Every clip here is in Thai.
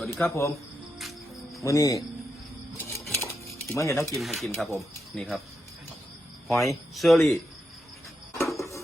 สวัสดีครับผมมื่อนี้ที่มาเห็นแล้วกินให้กินครับผม นี่ครับ หอยเชอรี่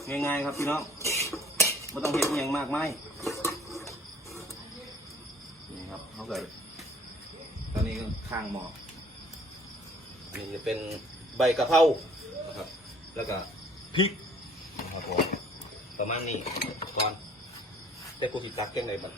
ง่ายๆครับพี่น้องไม่ต้องเห็ดอย่างมากมายนี่ครับเขาเกิดตอนนี้ข้างหมออันนี้จะเป็นใบกะเพรานะครับ แล้วก็พริกนะครับผมประมาณนี้ก่อนแต่กูสิตักแกงไหนบ้าง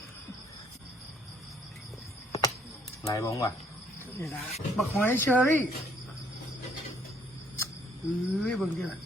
นายบ้องว่ะนี่นะบักหอยเชอรี่เอ้ยเบิ่งดิล่ะ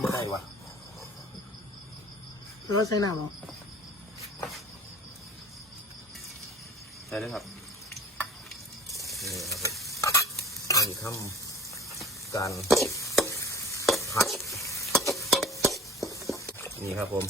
ไม่ได้ว่ะแล้วใส่น้ำเหรอใช่เลยครับนี่ครับผมนี่ทำการผัด นี่ครับผม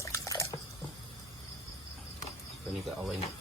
ตัวนี้ก็เอาไว้นี่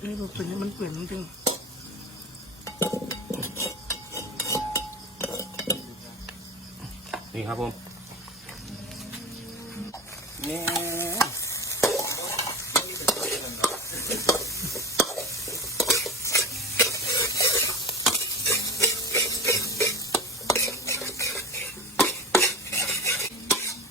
เอ้ยตัวนี้มันเปื่อนจริงนี่ครับผมนี่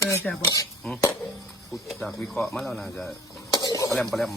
เออแซ่บบ่ อืมกู จากวิเคราะห์มาแล้วน่าจะปลาแรมปลาแรม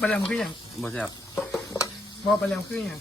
ปลาแหลมคืออย่างบ่แซ่บบ่ปลาแหลมคืออย่าง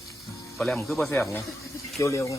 ปลาแรมคือบ่แซ่บไงเกี่ยวเร็วไง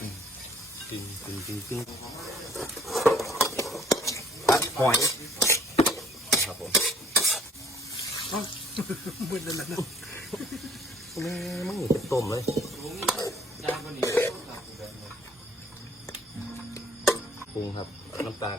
อืมจริงจริงจริงจริงผัดหอยครับผมเอ้าเบิ่งแล้วนะแม่มันนี่เป็นต้มเลยปรุงครับน้ำตาล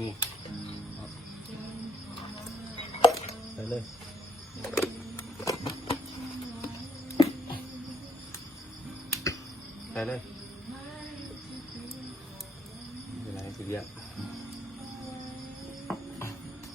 นี่ครับไปเลยไปเลยเวลาสิเรียน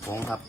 ของครับ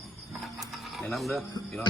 แนะนำเด้อพี่น้อง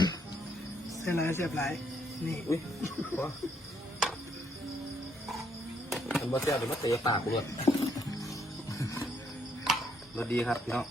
ใส่หลายแซ่บหลายนี่อุ้ยพอมันบ่แซ่บเดี๋ยวมาเตะปากกูเลย รสดีครับพี่น้อง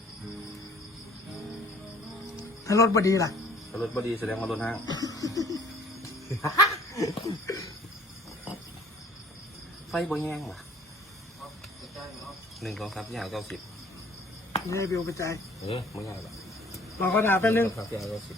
ถ้ารสบ่ดีล่ะถ้ารสบ่ดีแสดงว่ารสห้าง ไฟบ่แห้งว่ะหนึ่งสองสามสี่ห้าเก้าสิบนี่ให้เบลกระจายเออไม่ยากหรอกรอก็ด่าแป๊บนึง หสองสามสี่ห้าเก้าสิบ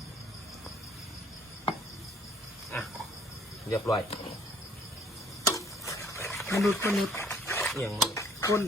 อะเรียบร้อยมนุษย์มนุษย์เอียงมือคน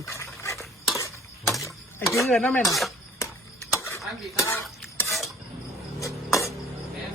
ไอ้กินเงินนะแม่น่ะ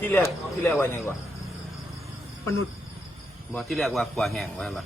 ที่แรกที่แรกว่าไงกว่ามนุษย์บอกที่แรกว่ากว่าแห้งว่าอะไร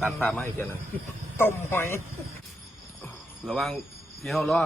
ตัดตามมาอีกทีหนึงต้มหอย ระหว่างที่เขารอ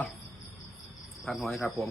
พันหอยครับ ผม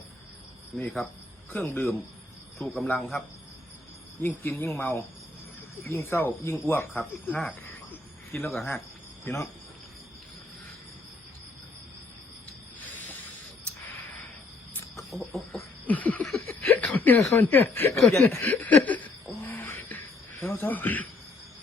นี่ครับ เครื่องดื่มถูกกำลังครับ ยิ่งกินยิ่งเมา ยิ่งเศร้ายิ่งอ้วกครับห้ากกินแล้วก็ห้ากพี่น้อง โอ้โอ้โอ้เขาเนื้อเขาเนื้อเขาเนื้อเจ้าเจ้า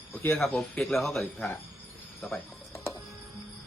โอเคครับผมเปียกแล้วเขาก็อีกค่ะต่อไป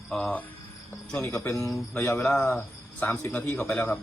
เอ่อช่วงนี้ก็เป็นระยะเวลาสามสิบนาทีเข้าไปแล้วครับ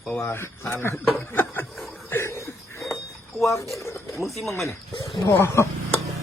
เพราะว่าทานกลัวมึงซิมึงไปเนี่ยบ่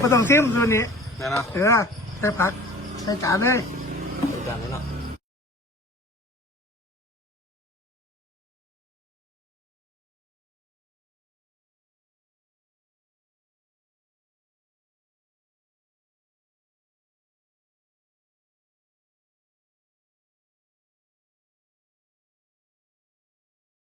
บ่ต้องซิมตัวนี้แน่นะเออใส่ผักใส่จานเลยดูการนั้นเนาะ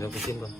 ดี๋ยวไปชิมก่อน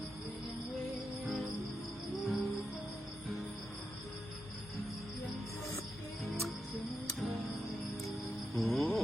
อืม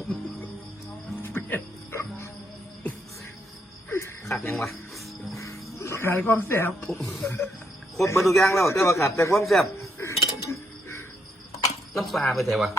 ขาดยังวะขายความแซ่บครบเบรรทุกอย่างแล้ว แต่ว่าขาดแต่ความแซ่บน้ำปลาไปไหนวะ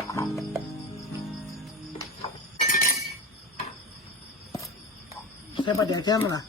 ส่ปลาแดกแค่มั้งล่ะ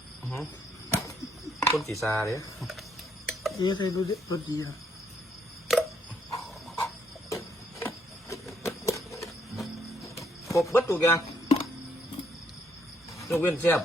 คนสีซาเลยเจ๊ใส่ดูดิรสดีนะครบเบิดทุกอย่างยกเว้นแซ่บ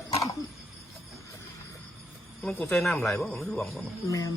มันกูใส่น้ำไหลบ่มันหลวงบ่แมน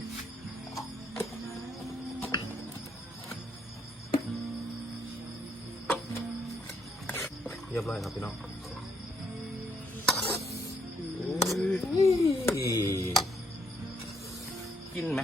เรียบร้อยครับพี่น้อง กินไหม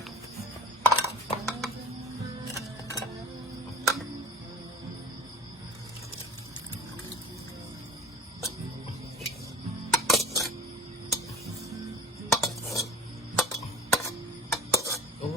โอ้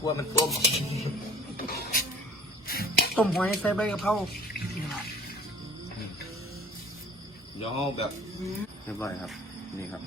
กลัวมันต้ม ต้มหอยใส่ใบกะเพราเดี๋ยวเอาแบบเรียบร้อยครับ นี่ครับ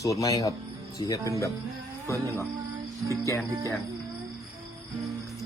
สูตรใหม่ครับ สีเฮ็ดเป็นแบบเพิ่นยังเหรอพริกแกงพริกแกง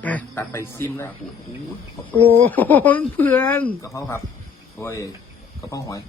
ไปตัดไปซิมแล้วโอ้โหโอ้เพื่อนกระเพราครับโอ้ยกระเพราหอย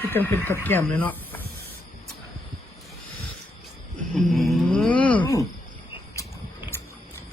ก็จังเป็นกับแก้มเลยเนาะอืม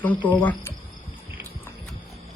ลงตัวปะ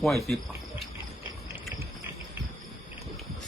ห้วยสิบ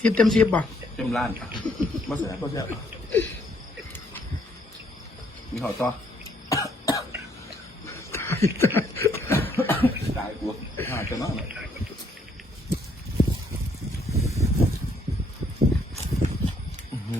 สิบเต็มสิบป่ะเต็มร้านมาเสียมาเสียมีหอต่อตายกูหาจะมากเลยอื้อหื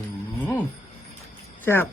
อแซ่บ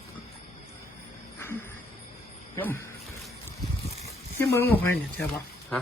เข้มที่เมืองหมกไอยเนี่ยแซ่บปะฮะ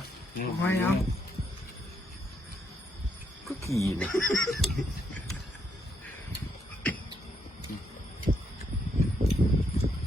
หอยเอาก็ ขี่เลย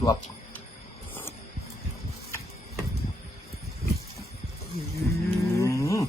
รวบอืม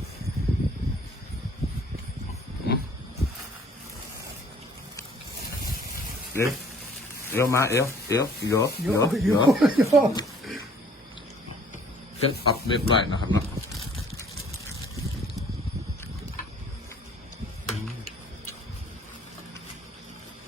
เดี๋ยวเดี๋ยวมาเดี๋ยวเดี๋ยวเดี๋ยวโยเดี๋ยวโยเดี๋ยวโยเช็ดอัพเรียบร้อยนะครับเนาะ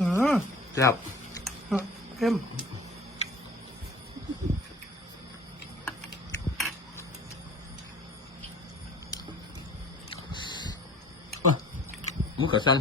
อืมแซ่บเข้มมุกกระชัน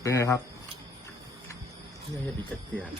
เป็นไงครับยังจะดีจัดเตียน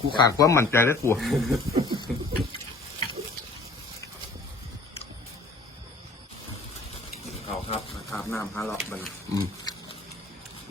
กูขาดความมั่นใจได้กลัวเขาครับ นะครับน้ำฮาเลาะมันอืม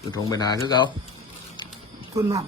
จะตรงไปนานคือเขาทุนน้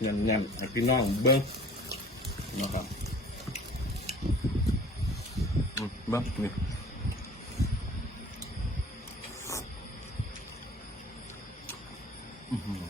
แยำยำให้พี่น้องเบิ้งนะครับอืมเบิ้งนี่อื้อหือ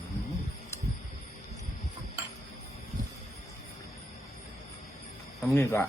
ทำนี่กะ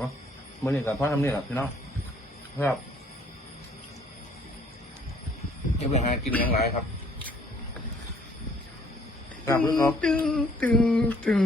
วะมื่อนี่กะพ่อทำนี่กะพี่น้องครับจะไปหากินยังไงครับครับพี่ครับตึงตึงตึง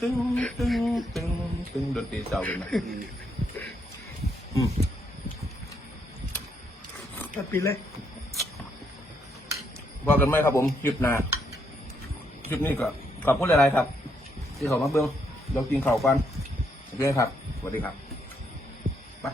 ตึงตึงตึงตึงดนตรีเสาเป็นไหมอืมตัดปีเลยว่ากันไหมครับผมคลิปหน้าคลิปนี้ก็ขอบคุณหลายๆครับ ที่เขามาเบิ้งเรากินข้าวกันโอเคครับสวัสดีครับไป